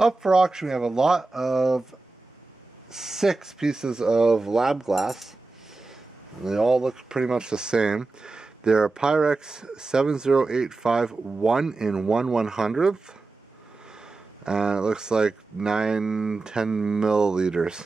Up for auction, we have a lot of six pieces of lab glass. They all look pretty much the same. They're Pyrex 7085 1 in 1 100th. And it looks like 9, 10 milliliters.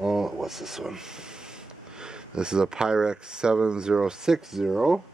Oh, what's this one? This is a Pyrex 7060.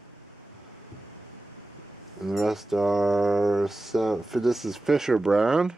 And the rest are, so, this is Fisher brand.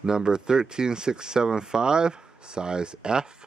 Number 13675, size F.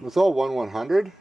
It's all 1 100.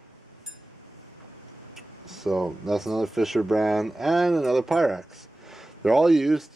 So that's another Fisher brand and another Pyrex. They're all used.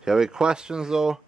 If you have any questions though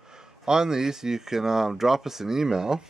on these, you can um, drop us an email.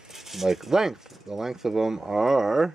Like length, the length of them are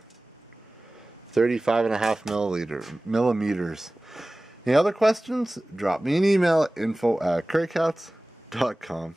35 and a half milliliter millimeters. Any other questions? Drop me an email at info at kurycats.com.